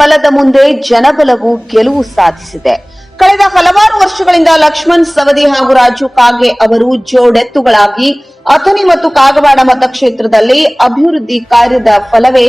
ಬಲದ ಮುಂದೆ ಜನಬಲವು ಗೆಲುವು ಸಾಧಿಸಿದೆ. ಕಳೆದ ಹಲವಾರು ವರ್ಷಗಳಿಂದ ಲಕ್ಷ್ಮಣ್, ಸವದಿ ಹಾಗೂ ರಾಜು ಕಾಗೆ ಅವರು ಜೋಡೆತ್ತುಗಳಾಗಿ ಅಥಣಿ ಮತ್ತು ಕಾಗವಾಡ ಮತಕ್ಷೇತ್ರದಲ್ಲಿ ಅಭಿವೃದ್ಧಿ ಕಾರ್ಯದ ಫಲವೇ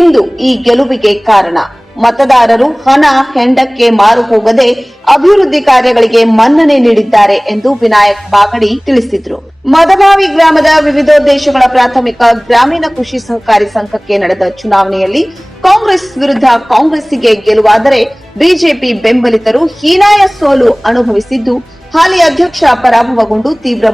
ಇಂದು ಈ ಗೆಲುವಿಗೆ ಕಾರಣ. ಮತದಾರರು ಹಣ ಹೆಂಡಕ್ಕೆ ಮಾರು ಹೋಗದೆ ಅಭಿವೃದ್ಧಿ ಕಾರ್ಯಗಳಿಗೆ ಮನ್ನಣೆ ನೀಡಿದ್ದಾರೆ ಎಂದು ವಿನಾಯಕ್ ಬಾಗಡಿ ತಿಳಿಸಿದ್ರು. ಮದಭಾವಿ ಗ್ರಾಮದ ವಿವಿಧೋದ್ದೇಶಗಳ ಪ್ರಾಥಮಿಕ ಗ್ರಾಮೀಣ ಕೃಷಿ ಸಹಕಾರಿ ಸಂಘಕ್ಕೆ ನಡೆದ ಚುನಾವಣೆಯಲ್ಲಿ ಕಾಂಗ್ರೆಸ್ ವಿರುದ್ಧ ಕಾಂಗ್ರೆಸ್ಸಿಗೆ ಗೆಲುವಾದರೆ ಬಿಜೆಪಿ ಬೆಂಬಲಿತರು ಹೀನಾಯ ಸೋಲು ಅನುಭವಿಸಿದ್ದು, ಹಾಲಿ ಅಧ್ಯಕ್ಷ ಪರಾಭವಗೊಂಡು ತೀವ್ರ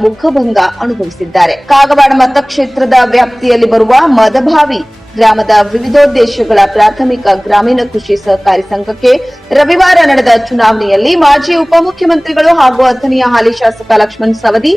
ಮುಖಭಂಗ ಅನುಭವಿಸಿದ್ದಾರೆ. ಕಾಗವಾಡ ಮತಕ್ಷೇತ್ರದ ವ್ಯಾಪ್ತಿಯಲ್ಲಿ ಬರುವ ಮದಭಾವಿ ಗ್ರಾಮದ ವಿವಿಧೋದ್ದೇಶಗಳ ಪ್ರಾಥಮಿಕ ಗ್ರಾಮೀಣ ಕೃಷಿ ಸಹಕಾರಿ ಸಂಘಕ್ಕೆ ರವಿವಾರ ನಡೆದ ಚುನಾವಣೆಯಲ್ಲಿ ಮಾಜಿ ಉಪಮುಖ್ಯಮಂತ್ರಿಗಳು ಹಾಗೂ ಅಥಣಿಯ ಹಾಲಿ ಶಾಸಕ ಲಕ್ಷ್ಮಣ್ ಸವದಿ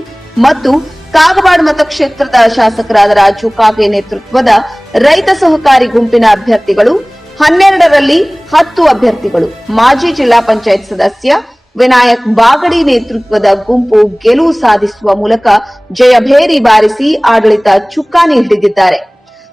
ಮತ್ತು ಕಾಗವಾಡ ಮತಕ್ಷೇತ್ರದ ಶಾಸಕರಾದ ರಾಜು ಕಾಗೆ ನೇತೃತ್ವದ ರೈತ ಸಹಕಾರಿ ಗುಂಪಿನ ಅಭ್ಯರ್ಥಿಗಳು, ಹನ್ನೆರಡರಲ್ಲಿ ಹತ್ತು ಅಭ್ಯರ್ಥಿಗಳು, ಮಾಜಿ ಜಿಲ್ಲಾ ಪಂಚಾಯತ್ ಸದಸ್ಯ ವಿನಾಯಕ್ ಬಾಗಡಿ ನೇತೃತ್ವದ ಗುಂಪು ಗೆಲುವು ಸಾಧಿಸುವ ಮೂಲಕ ಜಯಭೇರಿ ಬಾರಿಸಿ ಆಡಳಿತ ಚುಕ್ಕಾಣಿ ಹಿಡಿದಿದ್ದಾರೆ.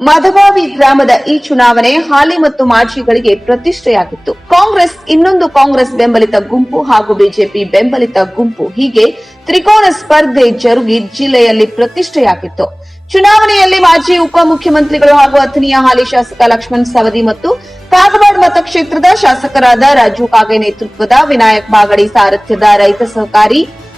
ಮಧಬಾವಿ ಗ್ರಾಮದ ಈ ಚುನಾವಣೆ ಹಾಲಿ ಮತ್ತು ಮಾಜಿಗಳಿಗೆ ಪ್ರತಿಷ್ಠೆಯಾಗಿತ್ತು. ಕಾಂಗ್ರೆಸ್, ಇನ್ನೊಂದು ಕಾಂಗ್ರೆಸ್ ಬೆಂಬಲಿತ ಗುಂಪು ಹಾಗೂ ಬಿಜೆಪಿ ಬೆಂಬಲಿತ ಗುಂಪು ಹೀಗೆ ತ್ರಿಕೋನ ಸ್ಪರ್ಧೆ ಜರುಗಿ ಜಿಲ್ಲೆಯಲ್ಲಿ ಪ್ರತಿಷ್ಠೆಯಾಗಿತ್ತು. ಚುನಾವಣೆಯಲ್ಲಿ ಮಾಜಿ ಉಪಮುಖ್ಯಮಂತ್ರಿಗಳು ಹಾಗೂ ಅಥಣಿಯ ಹಾಲಿ ಶಾಸಕ ಲಕ್ಷ್ಮಣ್ ಸವದಿ ಮತ್ತು ಕಾಗವಾಡ ಮತಕ್ಷೇತ್ರದ ಶಾಸಕರಾದ ರಾಜು ಕಾಗೆ ನೇತೃತ್ವದ ವಿನಾಯಕ್ ಬಾಗಡಿ ಸಾರಥ್ಯದ ರೈತ ಸಹಕಾರಿ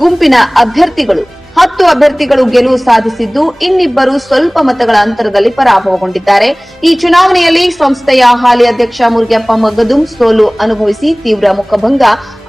ಗುಂಪಿನ ಅಭ್ಯರ್ಥಿಗಳು ಹತ್ತು ಅಭ್ಯರ್ಥಿಗಳು ಗೆಲುವು ಸಾಧಿಸಿದ್ದು ಇನ್ನಿಬ್ಬರು ಸ್ವಲ್ಪ ಮತಗಳ ಅಂತರದಲ್ಲಿ ಪರಾಭವಗೊಂಡಿದ್ದಾರೆ. ಈ ಚುನಾವಣೆಯಲ್ಲಿ ಸಂಸ್ಥೆಯ ಹಾಲಿ ಅಧ್ಯಕ್ಷ ಮುರುಗಪ್ಪ ಮಗದುಂ ಸೋಲು ಅನುಭವಿಸಿ ತೀವ್ರ ಮುಖಭಂಗ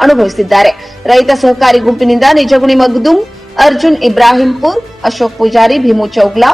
ಅನುಭವಿಸಿದ್ದಾರೆ. ರೈತ ಸಹಕಾರಿ ಗುಂಪಿನಿಂದ ನಿಜಗುಣಿ ಮಗದುಂ, ಅರ್ಜುನ್ ಇಬ್ರಾಹಿಂಪುರ್, ಅಶೋಕ್ ಪೂಜಾರಿ, ಭೀಮು ಚೌಗ್ಲಾ,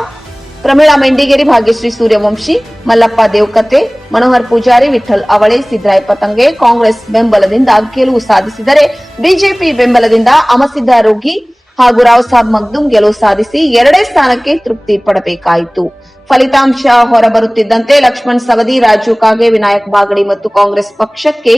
ಪ್ರಮೀಳಾ ಮೆಂಡಿಗೇರಿ, ಭಾಗ್ಯಶ್ರೀ ಸೂರ್ಯವಂಶಿ, ಮಲ್ಲಪ್ಪ ದೇವಕತೆ, ಮನೋಹರ್ ಪೂಜಾರಿ ವಿಠಲ್ ಅವಳೆ ಸಿದ್ದರಾಯ ಪತಂಗೆ ಕಾಂಗ್ರೆಸ್ ಬೆಂಬಲದಿಂದ ಗೆಲುವು ಸಾಧಿಸಿದರೆ ಬಿಜೆಪಿ ಬೆಂಬಲದಿಂದ ಅಮಸಿದ್ದ ರೋಗಿ ಹಾಗೂ ರಾವ್ ಸಾಬ್ ಮಗ್ದುಂ ಗೆಲುವು ಸಾಧಿಸಿ ಎರಡೇ ಸ್ಥಾನಕ್ಕೆ ತೃಪ್ತಿ ಪಡಬೇಕಾಯಿತು. ಫಲಿತಾಂಶ ಹೊರಬರುತ್ತಿದ್ದಂತೆ ಲಕ್ಷ್ಮಣ್ ಸವದಿ, ರಾಜು ಕಾಗೆ, ವಿನಾಯಕ್ ಬಾಗಡಿ ಮತ್ತು ಕಾಂಗ್ರೆಸ್ ಪಕ್ಷಕ್ಕೆ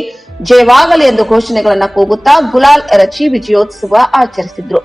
ಜಯವಾಗಲಿ ಎಂದು ಘೋಷಣೆಗಳನ್ನು ಕೂಗುತ್ತಾ ಗುಲಾಲ್ ರಚಿ ವಿಜಯೋತ್ಸವ ಆಚರಿಸಿದ್ರು.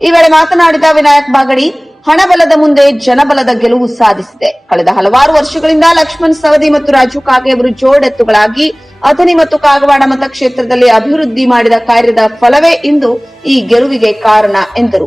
ಈ ವೇಳೆ ಮಾತನಾಡಿದ ವಿನಾಯಕ್ ಬಾಗಡಿ ಹಣಬಲದ ಮುಂದೆ ಜನಬಲದ ಗೆಲುವು ಸಾಧಿಸಿದೆ. ಕಳೆದ ಹಲವಾರು ವರ್ಷಗಳಿಂದ ಲಕ್ಷ್ಮಣ್, ಸವದಿ ಮತ್ತು ರಾಜು ಕಾಗೆ ಅವರು ಜೋಡೆತ್ತುಗಳಾಗಿ ಅಥಣಿ ಮತ್ತು ಕಾಗವಾಡ ಮತಕ್ಷೇತ್ರದಲ್ಲಿ ಅಭಿವೃದ್ಧಿ ಮಾಡಿದ ಕಾರ್ಯದ ಫಲವೇ ಇಂದು ಈ ಗೆಲುವಿಗೆ ಕಾರಣ ಎಂದರು.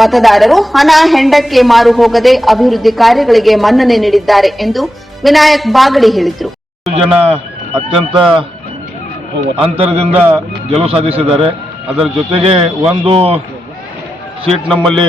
ಮತದಾರರು ಹಣ, ಹೆಂಡಕ್ಕೆ ಮಾರು ಹೋಗದೆ ಅಭಿವೃದ್ಧಿ ಕಾರ್ಯಗಳಿಗೆ ಮನ್ನಣೆ ನೀಡಿದ್ದಾರೆ ಎಂದು ವಿನಾಯಕ್ ಬಾಗಡಿ ಹೇಳಿದರು. ಜನ ಅತ್ಯಂತ ಅಂತರದಿಂದ ಗೆಲುವು ಸಾಧಿಸಿದ್ದಾರೆ. ಅದರ ಜೊತೆಗೆ ಒಂದು ಸೀಟ್ ನಮ್ಮಲ್ಲಿ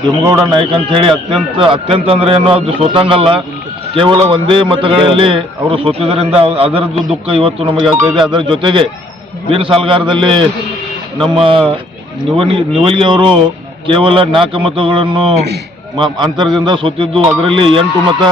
ಭೀಮಗೌಡ ನಾಯ್ಕ ಅಂತ ಹೇಳಿ ಅತ್ಯಂತ ಅತ್ಯಂತ ಅಂದ್ರೆ ಏನು, ಅದು ಸೋತಂಗಲ್ಲ. ಕೇವಲ ಒಂದೇ ಮತಗಳಲ್ಲಿ ಅವರು ಸೋತಿದ್ದರಿಂದ ಅದರದ್ದು ದುಃಖ ಇವತ್ತು ನಮಗೆ ಆಗ್ತಾ ಇದೆ. ಅದರ ಜೊತೆಗೆ ಬೀನ್ ಸಾಲ್ಗಾರದಲ್ಲಿ ನಮ್ಮ ನಿವಲಿ ಅವರು ಕೇವಲ ನಾಲ್ಕು ಮತಗಳನ್ನು ಅಂತರದಿಂದ ಸೋತಿದ್ದು, ಅದರಲ್ಲಿ ಎಂಟು ಮತ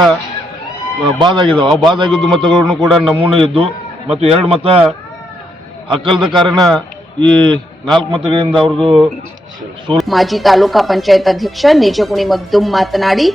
ಬಾದಾಗಿದ್ದವು ಆ ಬಾದಾಗಿದ್ದ ಮತಗಳನ್ನು ಕೂಡ ನಮೂನೆ ಇದ್ದು, ಮತ್ತು ಎರಡು ಮತ ಹಕ್ಕಲ್ದ ಕಾರಣ ಈ ನಾಲ್ಕು ಮತಗಳಿಂದ ಅವ್ರದ್ದು ಮಾಜಿ ತಾಲೂಕಾ ಪಂಚಾಯತ್ ಅಧ್ಯಕ್ಷ ನಿಜಗುಣಿ ಮಗ್ದುಮ್ ಮಾತನಾಡಿ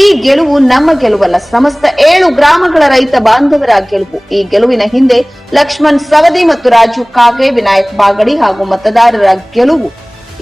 ಈ ಗೆಲುವು ನಮ್ಮ ಗೆಲುವಲ್ಲ. ಸಮಸ್ತ ಏಳು ಗ್ರಾಮಗಳ ರೈತ ಬಾಂಧವರ ಗೆಲುವು. ಈ ಗೆಲುವಿನ ಹಿಂದೆ ಲಕ್ಷ್ಮಣ್ ಸವದಿ ಮತ್ತು ರಾಜು ಕಾಗೆ ವಿನಾಯಕ್ ಬಾಗಡಿ ಹಾಗೂ ಮತದಾರರ ಗೆಲುವು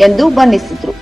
ಎಂದು ಬಣ್ಣಿಸಿದ್ರು.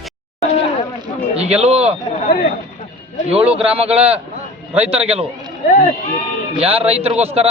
ಈ ಗೆಲುವು ಏಳು ಗ್ರಾಮಗಳ ರೈತರ ಗೆಲುವು. ಯಾರ ರೈತರಿಗೋಸ್ಕರ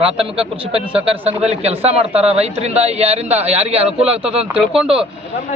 ಪ್ರಾಥಮಿಕ ಕೃಷಿ ಪದ್ಧತಿ ಸಹಕಾರಿ ಸಂಘದಲ್ಲಿ ಕೆಲಸ ಮಾಡ್ತಾರೆ. ರೈತರಿಂದ ಯಾರಿಂದ ಯಾರಿಗೆ ಅನುಕೂಲ ಆಗ್ತದೆ ಅಂತ ತಿಳ್ಕೊಂಡು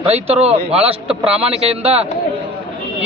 ರೈತರು ಭಾಳಷ್ಟು ಪ್ರಾಮಾಣಿಕೆಯಿಂದ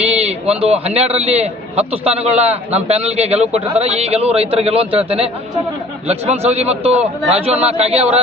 ಈ ಒಂದು ಹನ್ನೆರಡರಲ್ಲಿ ಹತ್ತು ಸ್ಥಾನಗಳ ನಮ್ಮ ಪ್ಯಾನಲ್ಗೆ ಗೆಲುವು ಕೊಟ್ಟಿರ್ತಾರೆ. ಈ ಗೆಲುವು ರೈತರ ಗೆಲುವು ಅಂತ ಹೇಳ್ತೇನೆ. ಲಕ್ಷ್ಮಣ್ ಸೌದಿ ಮತ್ತು ರಾಜು ಅಣ್ಣ ಕಾಗೆ ಅವರ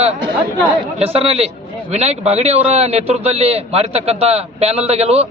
ಹೆಸರಿನಲ್ಲಿ ವಿನಾಯಕ್ ಬಾಗಡಿ ಅವರ ನೇತೃತ್ವದಲ್ಲಿ ಮಾರಿತಕ್ಕಂಥ ಪ್ಯಾನಲ್ದ ಗೆಲುವು.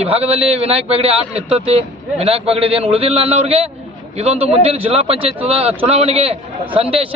ಈ ಭಾಗದಲ್ಲಿ ವಿನಾಯಕ್ ಬಾಗಡಿ ಆಟ ನಿಂತತಿ. ವಿನಾಯಕ್ ಬಾಗಡಿ ಏನು ಉಳಿದಿಲ್ಲ ಅನ್ನೋರಿಗೆ ಇದೊಂದು ಮುಂದಿನ ಜಿಲ್ಲಾ ಪಂಚಾಯತ್ ಚುನಾವಣೆಗೆ ಸಂದೇಶ.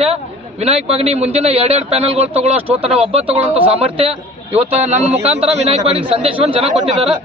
ವಿನಾಯಕ್ ಬಾಗಡಿ ಮುಂದಿನ ಎರಡೆರಡು ಪ್ಯಾನಲ್ಗಳು ತಗೊಳ್ಳೋ ಅಷ್ಟು ಹೋಗ್ತಾರೆ ಒಬ್ಬ ತಗೊಳ್ಳೋಂಥ ಸಾಮರ್ಥ್ಯ. ಇವತ್ತು ನನ್ನ ಮುಖಾಂತರ ವಿನಾಯಕ್ ಬಾಗಡಿ ಸಂದೇಶವನ್ನು ಜನ ಕೊಟ್ಟಿದ್ದಾರೆ.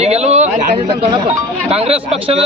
ಈ ಗೆಲುವು ಕಾಂಗ್ರೆಸ್ ಪಕ್ಷದ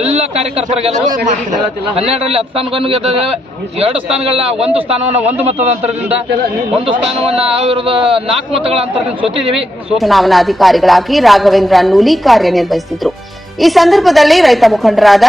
ಎಲ್ಲ ಕಾರ್ಯಕರ್ತರ ಗೆಲುವು. ಹನ್ನೆರಡರಲ್ಲಿ ಹತ್ತು ಸ್ಥಾನಗಳನ್ನು ಗೆದ್ದಿದೆ ಎರಡು ಸ್ಥಾನಗಳನ್ನ ಒಂದು ಸ್ಥಾನವನ್ನು ಒಂದು ಮತದ ಅಂತರದಿಂದ, ಒಂದು ಸ್ಥಾನವನ್ನು ವಿರುದ್ಧ ನಾಲ್ಕು ಮತಗಳ ಅಂತರದಿಂದ ಸೋತಿದ್ದೀವಿ. ಚುನಾವಣಾಧಿಕಾರಿಗಳಾಗಿ ರಾಘವೇಂದ್ರ ನೂಲಿ ಕಾರ್ಯನಿರ್ವಹಿಸಿದ್ರು. ಈ ಸಂದರ್ಭದಲ್ಲಿ ರೈತ ಮುಖಂಡರಾದ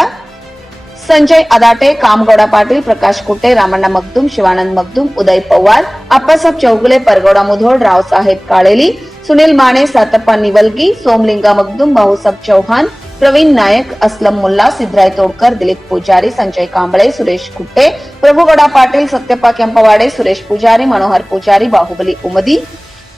ಸಂಜಯ್ ಅದಾಟೆ ಕಾಮಗೌಡ ಪಾಟೀಲ್ ಪ್ರಕಾಶ್ ಕುಟ್ಟೆ ರಾಮಣ್ಣ ಮಗ್ದುಂ ಶಿವಾನಂದ್ ಮಗ್ದುಂ ಉದಯ್ ಪವಾರ್ ಅಪ್ಪಸಾಬ್ ಚೌಗುಲೆ ಪರಗೌಡ ಮುಧೋಳ್ ರಾವ್ ಸಾಹೇಬ್ ಕಾಳೇಲಿ ಸುನಿಲ್ ಮಾಣೆ ಸಾತಪ್ಪ ನಿವಲ್ಗಿ ಸೋಮಲಿಂಗ ಮಗ್ದುಂ ಮಹೂಸಬ್ ಚೌಹಾನ್ ಪ್ರವೀಣ್ ನಾಯಕ್ ಅಸ್ಲಂ ಮುಲ್ಲಾ ಸಿದ್ದರಾಯ್ ತೋಡ್ಕರ್ ದಿಲೀಪ್ ಪೂಜಾರಿ ಸಂಜಯ್ ಕಾಂಬಳೆ ಸುರೇಶ್ ಕುಟ್ಟೆ ಪ್ರಭುಗೌಡ ಪಾಟೀಲ್ ಸತ್ಯಪ್ಪ ಕೆಂಪವಾಡೆ ಸುರೇಶ್ ಪೂಜಾರಿ ಮನೋಹರ್ ಪೂಜಾರಿ ಬಾಹುಬಲಿ ಉಮದಿ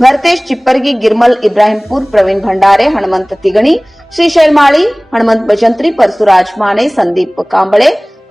ಭರತೇಶ್ ಚಿಪ್ಪರ್ಗಿ, ಗಿರ್ಮಲ್ ಇಬ್ರಾಹಿಂಪುರ್, ಪ್ರವೀಣ್ ಭಂಡಾರೆ ಹನುಮಂತ ತಿಗಣಿ, ಶ್ರೀ ಮಾಳಿ ಹನುಮಂತ್ ಭಜಂತ್ರಿ ಪರಸುರಾಜ್ ಮಾನೆ ಸಂದೀಪ್ ಕಾಂಬಳೆ,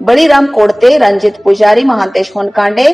ಬಳಿರಾಮ್ ಕೋಡ್ತೆ, ರಂಜಿತ್ ಪೂಜಾರಿ, ಮಹಾಂತೇಶ್ ಹೊನ್ಕಾಂಡೆ,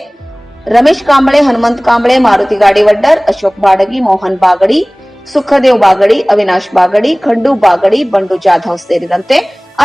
ರಮೇಶ್ ಕಾಂಬಳೆ, ಹನುಮಂತ್ ಕಾಂಬಳೆ, ಮಾರುತಿ ಗಾಡಿವಡ್ಡರ್, ಅಶೋಕ್ ಬಾಡಗಿ, ಮೋಹನ್ ಬಾಗಡಿ, ಸುಖದೇವ್ ಬಾಗಡಿ, ಅವಿನಾಶ್ ಬಾಗಡಿ, ಖಂಡು ಬಾಗಡಿ, ಬಂಡು ಜಾಧವ್ ಸೇರಿದಂತೆ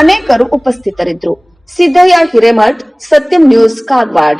ಅನೇಕರು ಉಪಸ್ಥಿತರಿದ್ದರು. ಸಿದ್ದಯ್ಯ ಹಿರೇಮಠ್, ಸತ್ಯಂ ನ್ಯೂಸ್ ಕಾಗವಾಡ್.